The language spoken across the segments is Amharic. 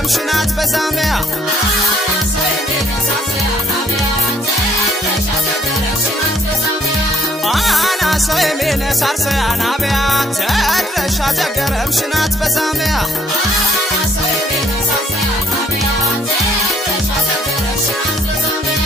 እምሽናት በሳሚያ አና ሰው የሚነሳርሰ አናቢያ ተድረሻ ተገረ እምሽናት በሳሚያ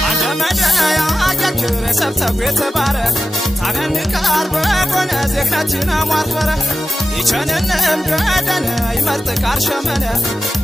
አለመደያ ጀክረ ሰብተጉ የተባረ ታነንቃር በጎነዜ ዜክነችን አሟርፈረ ይቸንንም ገደነ ይመርጥ ቃር ሸመነ።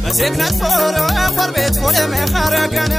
በዜክነት ፎረ ፎር ቤት ፎለ መኸረገነ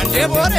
እንዴ ቦሬ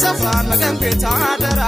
ሰፍራን መገንቤት አደራ።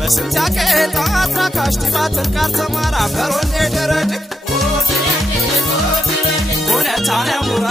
በስንት ያቄጣ አትራካሽ ቲባትን ቃር ተማራ። በሮኔ ደረድቅ ጎነታነ ሙራ።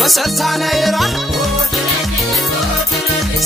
ወሰርታነ ይራ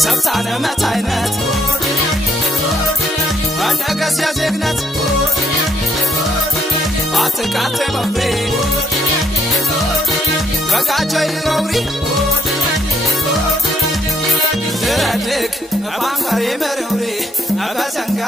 ሰብታነ መታይነት መለከሲያ ዜግነት አትቃቴ መፍሬ በቃቸይ ረውሪ ዝረድክ ባንከሬ መረውሬ አበዘንጋ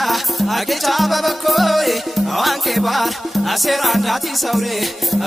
አጌጫ በበኮይ አዋንኬ ባር አሴራ እንዳቲ ሰውሬ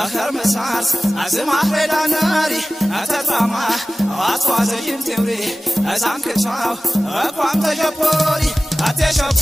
አኸርመሳርስ አዝማፍሬዳ ነሪ። አተራማ አዋቷ ዘይም ቴውሬ አዛንክቻው አቋም ተጀፖሪ ተሸፖሪ አቴሾቼ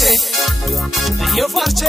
እየፏርቼ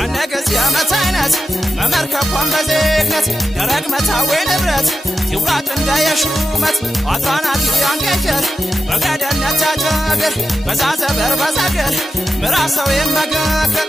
አነገዝ የዓመት አይነት መመርከቧን በዜግነት ደረቅ መታዌ ንብረት ይውራጥ እንደ የሹመት ዋትራናት ያንቄጀር በገደነት ጃጀግር በዛ ዘበር በዘግር ምራሰው የመገግር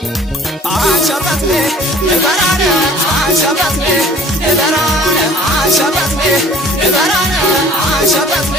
አንሸበትኔ እበራነ አንሸበትኔ እበራነ አንሸበትኔ እበራነ አንሸበትኔ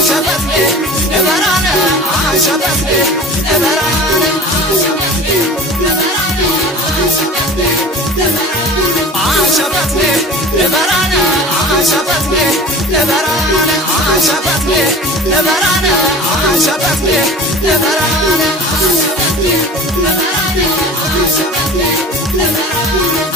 እበራነ አንሸበትኔ እበራነ አንሸበትኔ እበራነ አንሸበትኔ እበራነ አንሸበትኔ እበራነ አንሸበትኔ እበራነ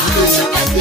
አንሸበትኔ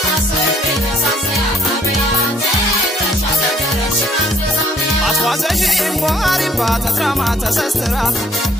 አትዋዘዥም ቧሪምባ ተትራማ ተሰስትራ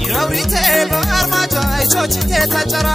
ይረውሪቴ በአርማጃ ይቾችቴ ተጨራ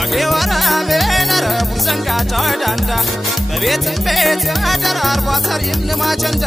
አጌ ወረቤ ነረቡ ዘንጋጃ ዳንዳ በቤትም ቤት ያደር አርቧ ተሪም ልማጀንዳ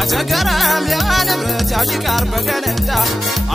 አጀገረም ያንብረት ያዥቃር በገነንዳ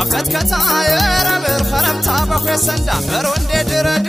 አፍተት ከታ የረብር ኸረምታ በኮሰንዳ በሮንዴ ድረድ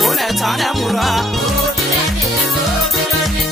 ሁነታነ ሙራ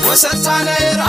ወሰታነ ይራ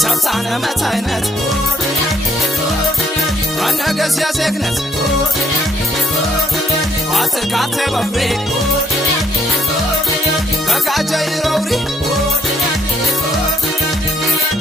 ሰብታነ መታይነት አነገስያ ሴክነት አትካቴ በፍሬ በቃጀ ይረውሪ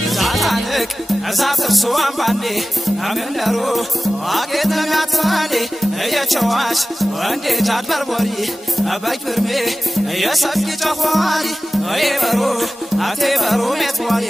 ይዛታንቅ እሳትርሱ አንባኔ አምነሩ አጌተሚያትሳኔ እየቸዋሽ ወንዴ ጃድ በርበሪ ብርሜ እየሰፍቂ ጨኋሪ እይበሩ አቴበሩ ሜትዋሪ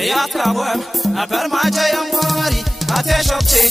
Iatrabwem Permace e mori Ate shopce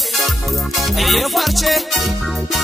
Iye farce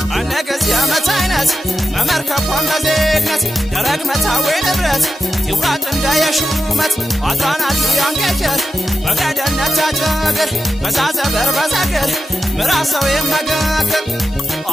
መነገስ የዓመት አይነት መመርከቧ መዜግነት ደረግ መታዌ ንብረት ይውራጥ እንዳየሹመት አዛናት ያንገጀር መቅደነት ያጨግር በዛዘበር በዘግር ምራሰው የመገክር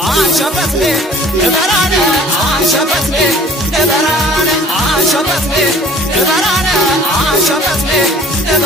አንሸበትኔ ንበራነ አንሸበትኔ ንበራነ አንሸበትኔ ንበራነ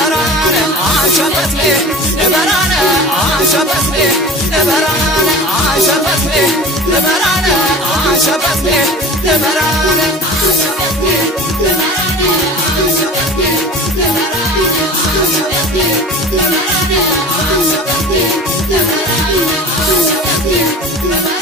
نبرانا عاشقت لي نبرانا عاشقت لي نبرانا عاشقت لي نبرانا عاشقت لي نبرانا عاشقت لي نبرانا عاشقت لي نبرانا عاشقت لي نبرانا عاشقت لي نبرانا عاشقت لي